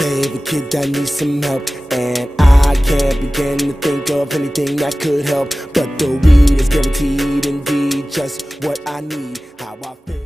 save a kid that needs some help. And I can't begin to think of anything that could help. But the weed is guaranteed indeed, just what I need. How I feel.